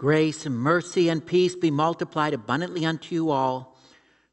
Grace and mercy and peace be multiplied abundantly unto you all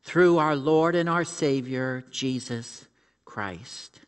through our Lord and our Savior, Jesus Christ.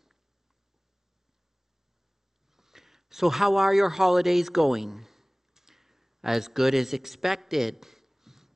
So, how are your holidays going? As good as expected.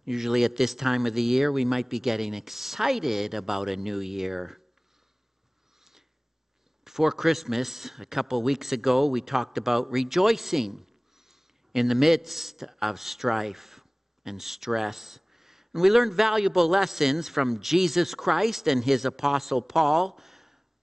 Usually, at this time of the year, we might be getting excited about a new year. Before Christmas, a couple weeks ago, we talked about rejoicing in the midst of strife and stress. And we learned valuable lessons from Jesus Christ and his apostle Paul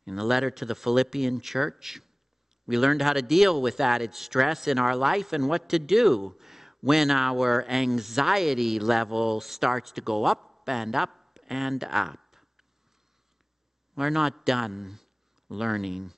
in the letter to the Philippian church. We learned how to deal with added stress in our life and what to do when our anxiety level starts to go up and up and up. We're not done learning.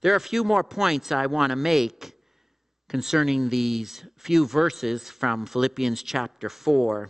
There are a few more points I want to make concerning these few verses from Philippians chapter 4.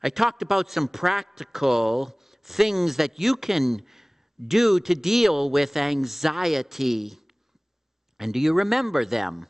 I talked about some practical things that you can do to deal with anxiety. And do you remember them?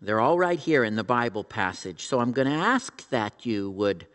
They're all right here in the Bible passage. So I'm going to ask that you would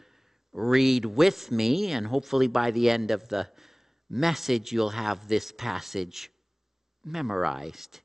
read with me, and hopefully by the end of the message, you'll have this passage memorized.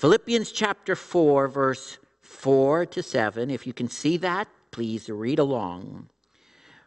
Philippians chapter 4, verse 4 to 7. If you can see that, please read along.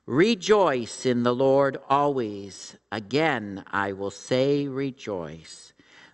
Rejoice in the Lord always. Again, I will say, rejoice.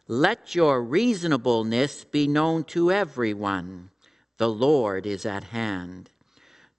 Let your reasonableness be known to everyone. The Lord is at hand.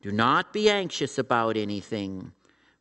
Do not be anxious about anything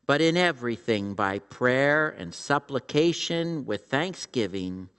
but in everything, by prayer and supplication with thanksgiving,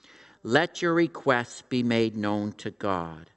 let your requests be made known to God.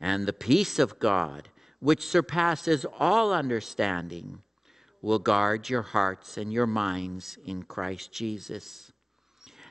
And the peace of God, which surpasses all understanding, will guard your hearts and your minds in Christ Jesus.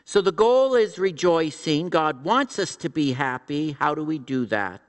So the goal is rejoicing. God wants us to be happy. How do we do that?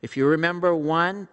If you remember one,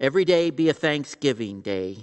every day be a Thanksgiving day.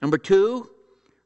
Number two,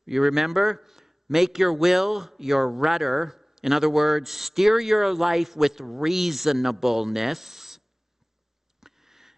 you remember? Make your will your rudder. In other words, steer your life with reasonableness.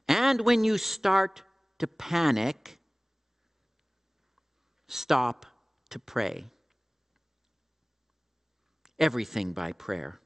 And when you start to panic, stop to pray. Everything by prayer.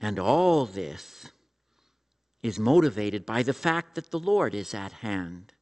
And all this is motivated by the fact that the Lord is at hand.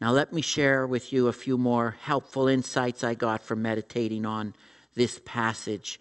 Now, let me share with you a few more helpful insights I got from meditating on this passage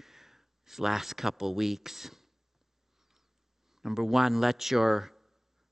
these last couple weeks. Number one, let your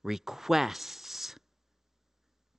requests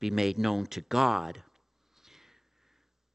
be made known to God.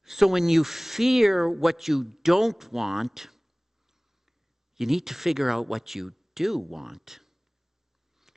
So, when you fear what you don't want, you need to figure out what you do want.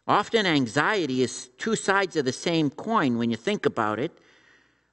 Often, anxiety is two sides of the same coin when you think about it.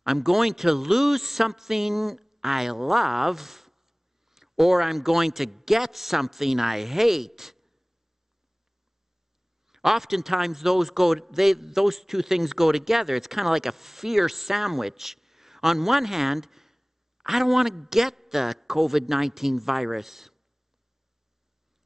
I'm going to lose something I love, or I'm going to get something I hate. Oftentimes, those, go, they, those two things go together. It's kind of like a fear sandwich. On one hand, I don't want to get the COVID 19 virus.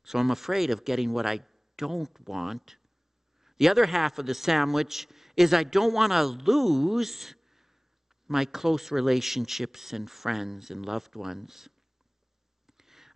So I'm afraid of getting what I don't want. The other half of the sandwich is I don't want to lose my close relationships and friends and loved ones.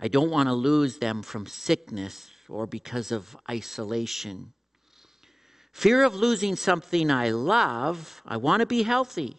I don't want to lose them from sickness or because of isolation. Fear of losing something I love, I want to be healthy.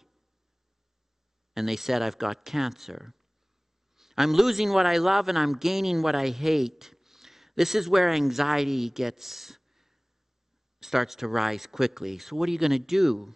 And they said, I've got cancer. I'm losing what I love and I'm gaining what I hate. This is where anxiety gets starts to rise quickly. So, what are you going to do?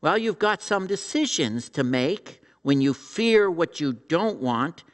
Well, you've got some decisions to make when you fear what you don't want.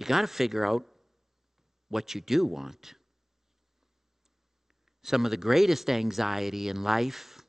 You got to figure out what you do want. Some of the greatest anxiety in life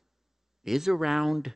is around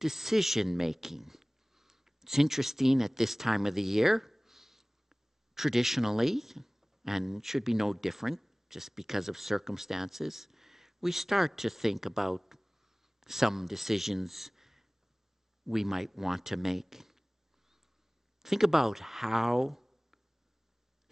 decision making. It's interesting at this time of the year, traditionally, and should be no different just because of circumstances, we start to think about some decisions we might want to make. Think about how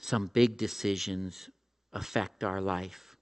some big decisions affect our life.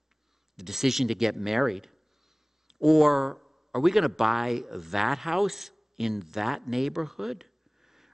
The decision to get married Or are we going to buy that house in that neighborhood?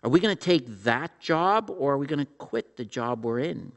Are we going to take that job or are we going to quit the job we're in?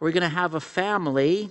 Are we going to have a family?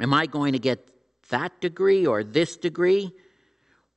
Am I going to get that degree or this degree?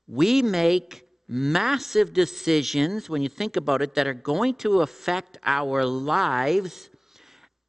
We make massive decisions, when you think about it, that are going to affect our lives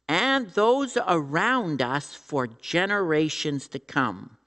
and those around us for generations to come.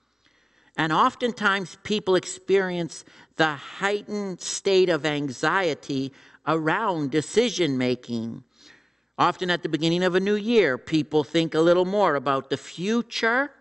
And oftentimes, people experience the heightened state of anxiety around decision making. Often at the beginning of a new year, people think a little more about the future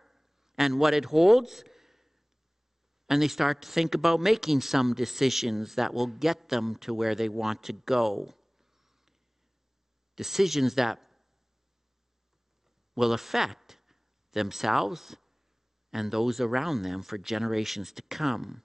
and what it holds, and they start to think about making some decisions that will get them to where they want to go. Decisions that will affect themselves and those around them for generations to come.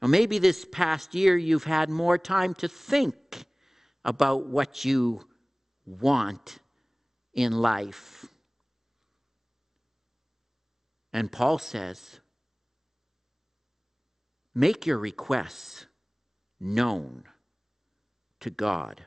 Now, maybe this past year you've had more time to think about what you want in life. And Paul says, make your requests known to God.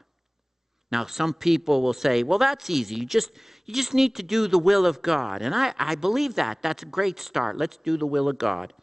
Now, some people will say, well, that's easy. You just, you just need to do the will of God. And I, I believe that. That's a great start. Let's do the will of God.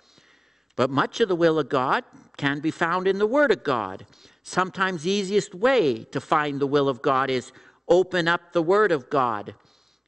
But much of the will of God can be found in the Word of God. Sometimes the easiest way to find the will of God is open up the Word of God.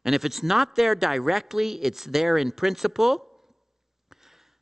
And if it's not there directly, it's there in principle.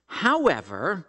However,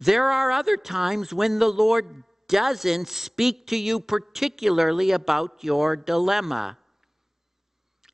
there are other times when the Lord doesn't speak to you particularly about your dilemma.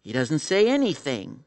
He doesn't say anything.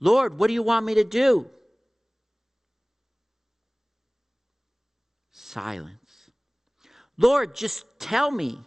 Lord, what do you want me to do? Silence. Lord, just tell me.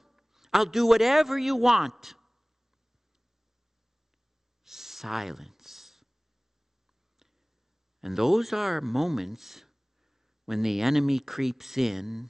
I'll do whatever you want. Silence. And those are moments when the enemy creeps in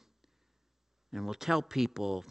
and will tell people,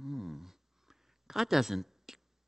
hmm, God doesn't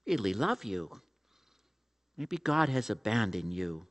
really love you. Maybe God has abandoned you.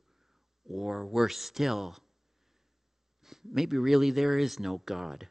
Or worse still, maybe really there is no God.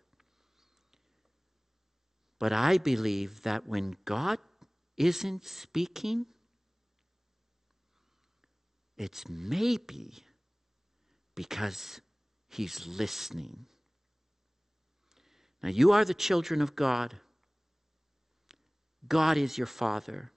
But I believe that when God isn't speaking, it's maybe because he's listening. Now, you are the children of God. God is your Father.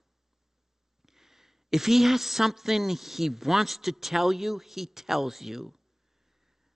If He has something He wants to tell you, He tells you.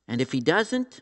And if He doesn't,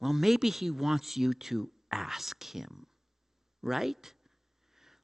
well, maybe He wants you to ask Him, right?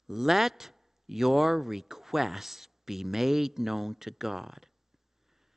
Let your requests be made known to God.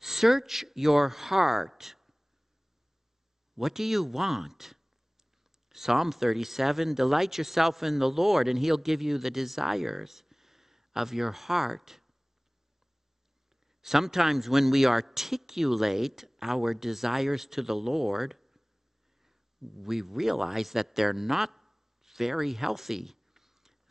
Search your heart. What do you want? Psalm 37 Delight yourself in the Lord, and He'll give you the desires of your heart. Sometimes, when we articulate our desires to the Lord, we realize that they're not very healthy.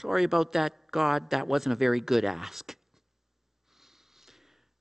Sorry about that, God. That wasn't a very good ask.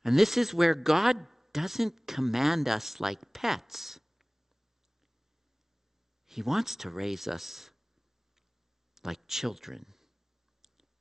And this is where God doesn't command us like pets. He wants to raise us like children,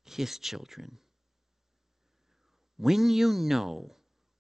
His children. When you know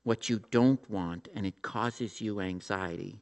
what you don't want and it causes you anxiety,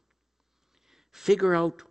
figure out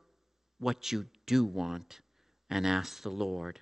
what you do want and ask the Lord.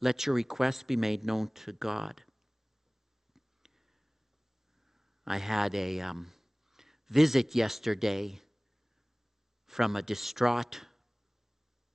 Let your request be made known to God. I had a um, visit yesterday from a distraught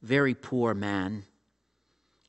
very poor man.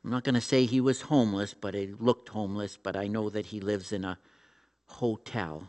I'm not going to say he was homeless, but he looked homeless, but I know that he lives in a hotel.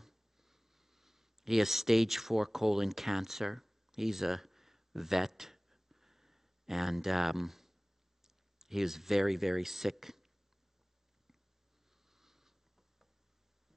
He has stage four colon cancer. He's a vet. And um, he was very, very sick.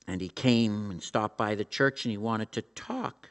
And he came and stopped by the church and he wanted to talk.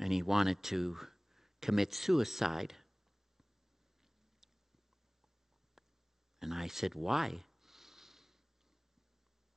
And he wanted to commit suicide. And I said, Why?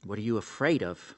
What are you afraid of?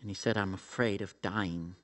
And he said, I'm afraid of dying.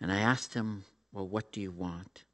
And I asked him, Well, what do you want?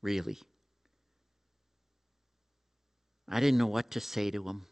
Really? I didn't know what to say to him.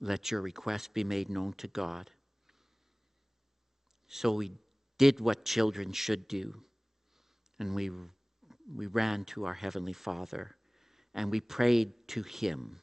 Let your request be made known to God. So we did what children should do, and we we ran to our Heavenly Father and we prayed to Him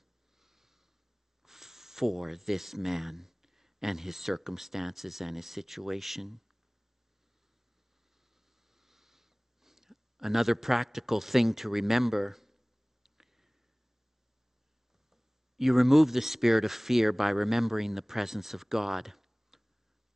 for this man and his circumstances and his situation. Another practical thing to remember you remove the spirit of fear by remembering the presence of God.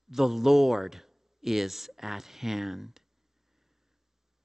The Lord is at hand.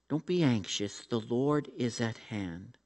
Don't be anxious. The Lord is at hand.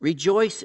Rejoice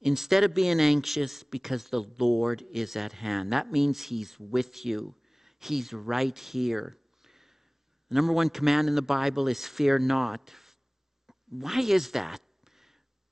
instead of being anxious because the Lord is at hand. That means He's with you, He's right here. The number one command in the Bible is fear not. Why is that?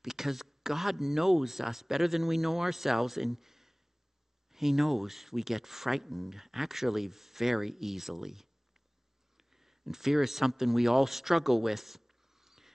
Because God knows us better than we know ourselves, and He knows we get frightened actually very easily. And fear is something we all struggle with.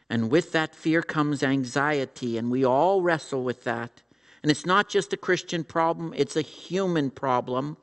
And with that fear comes anxiety, and we all wrestle with that. And it's not just a Christian problem, it's a human problem.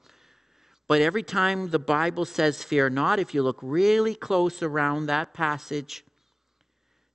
But every time the Bible says fear not, if you look really close around that passage,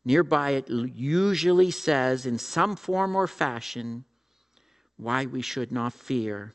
nearby it usually says in some form or fashion why we should not fear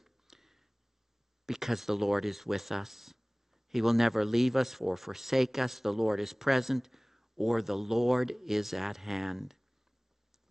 because the Lord is with us. He will never leave us or forsake us. The Lord is present or the Lord is at hand.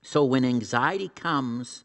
So when anxiety comes,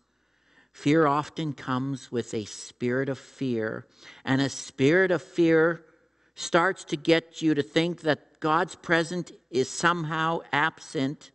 fear often comes with a spirit of fear. And a spirit of fear starts to get you to think that God's presence is somehow absent,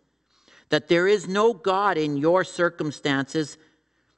that there is no God in your circumstances,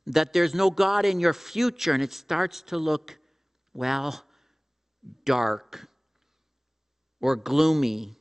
that there's no God in your future. And it starts to look, well, dark or gloomy.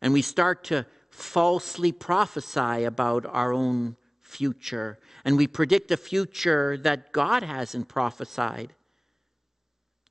And we start to falsely prophesy about our own future. And we predict a future that God hasn't prophesied.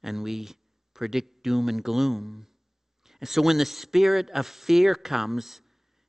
And we predict doom and gloom. And so when the spirit of fear comes,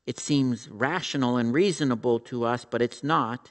it seems rational and reasonable to us, but it's not.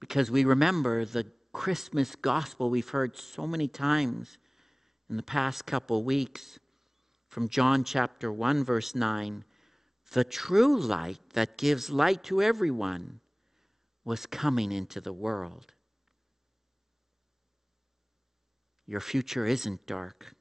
Because we remember the Christmas gospel we've heard so many times in the past couple weeks from John chapter 1, verse 9. The true light that gives light to everyone was coming into the world. Your future isn't dark.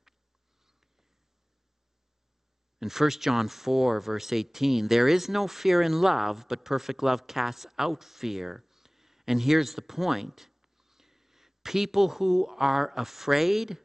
In 1 John 4, verse 18, there is no fear in love, but perfect love casts out fear. And here's the point people who are afraid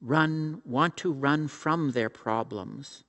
run, want to run from their problems.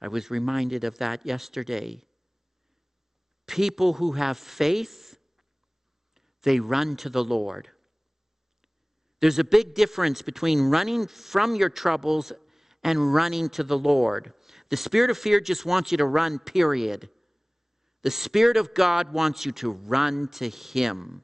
I was reminded of that yesterday. People who have faith, they run to the Lord. There's a big difference between running from your troubles and running to the Lord. The spirit of fear just wants you to run, period. The Spirit of God wants you to run to Him.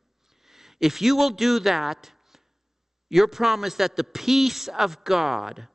If you will do that, your promise that the peace of God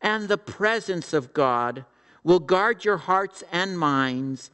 and the presence of God will guard your hearts and minds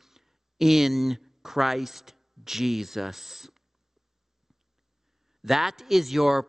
in Christ Jesus. That is your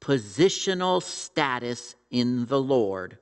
positional status in the Lord.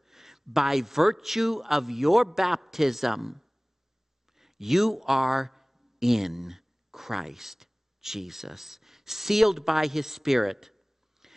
By virtue of your baptism, you are in Christ Jesus, sealed by his Spirit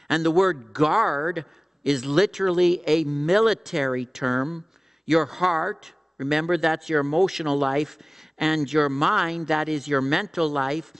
and the word guard is literally a military term. Your heart, remember that's your emotional life, and your mind, that is your mental life.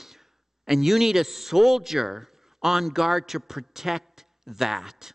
And you need a soldier on guard to protect that.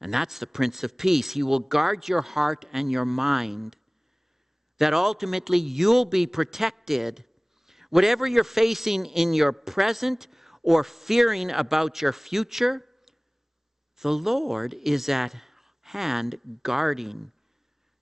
And that's the Prince of Peace. He will guard your heart and your mind, that ultimately you'll be protected. Whatever you're facing in your present or fearing about your future, the Lord is at hand guarding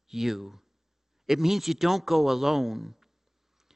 you. It means you don't go alone.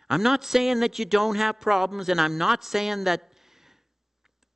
I'm not saying that you don't have problems, and I'm not saying that,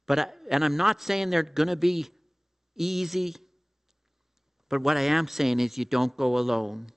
but I, and I'm not saying they're going to be easy. But what I am saying is you don't go alone.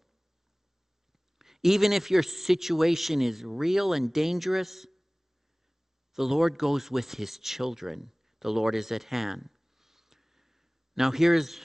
Even if your situation is real and dangerous, the Lord goes with his children. The Lord is at hand. Now, here's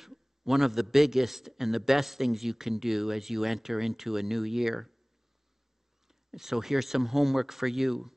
one of the biggest and the best things you can do as you enter into a new year. So, here's some homework for you.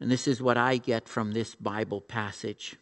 And this is what I get from this Bible passage.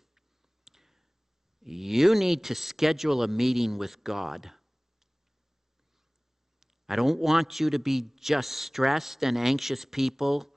You need to schedule a meeting with God. I don't want you to be just stressed and anxious people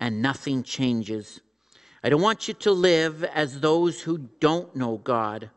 and nothing changes. I don't want you to live as those who don't know God.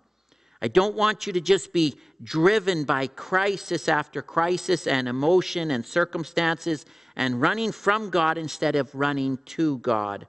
I don't want you to just be driven by crisis after crisis and emotion and circumstances and running from God instead of running to God.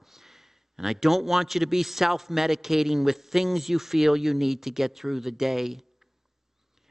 And I don't want you to be self medicating with things you feel you need to get through the day.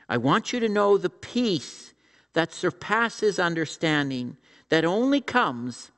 I want you to know the peace that surpasses understanding that only comes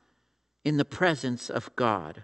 in the presence of God.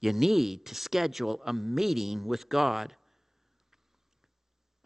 You need to schedule a meeting with God.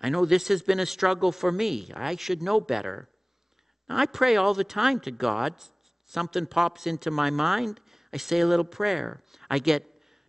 I know this has been a struggle for me. I should know better. I pray all the time to God. Something pops into my mind, I say a little prayer. I get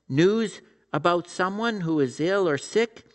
news about someone who is ill or sick,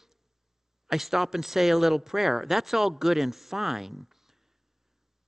I stop and say a little prayer. That's all good and fine.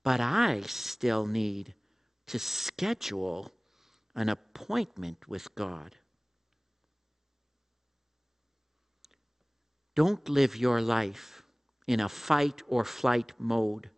But I still need to schedule an appointment with God. Don't live your life in a fight or flight mode.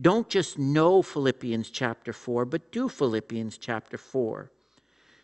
Don't just know Philippians chapter 4, but do Philippians chapter 4.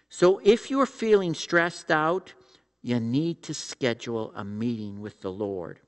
So if you're feeling stressed out, you need to schedule a meeting with the Lord.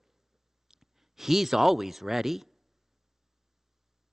He's always ready.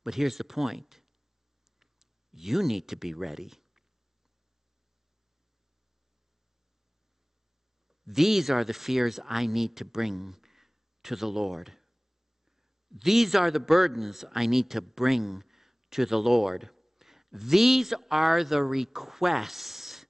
But here's the point you need to be ready. These are the fears I need to bring to the Lord. These are the burdens I need to bring to the Lord. These are the requests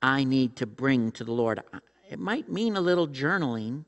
I need to bring to the Lord. It might mean a little journaling.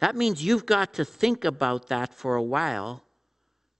That means you've got to think about that for a while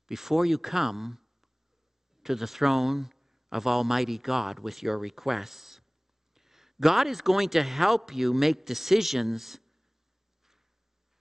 before you come to the throne of Almighty God with your requests. God is going to help you make decisions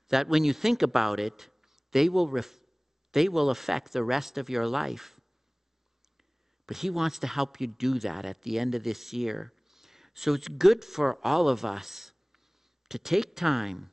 that when you think about it, they will, ref- they will affect the rest of your life. But He wants to help you do that at the end of this year. So it's good for all of us to take time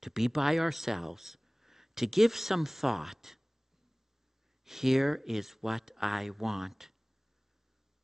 to be by ourselves, to give some thought. Here is what I want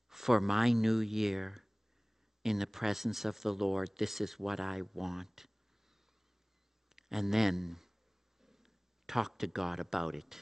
for my new year in the presence of the Lord. This is what I want. And then talk to God about it.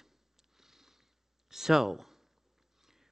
So,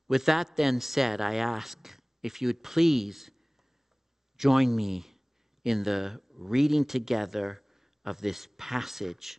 with that then said, I ask if you would please join me in the reading together of this passage.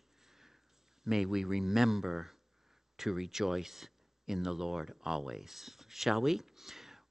May we remember to rejoice in the Lord always. Shall we?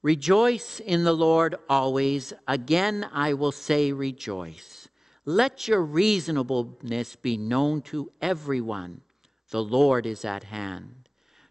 Rejoice in the Lord always. Again, I will say, rejoice. Let your reasonableness be known to everyone. The Lord is at hand.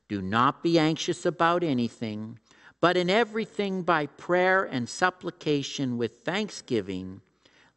Do not be anxious about anything, but in everything by prayer and supplication with thanksgiving,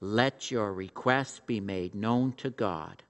let your requests be made known to God.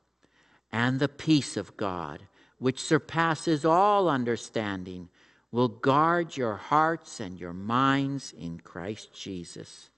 And the peace of God, which surpasses all understanding, will guard your hearts and your minds in Christ Jesus.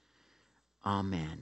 Amen.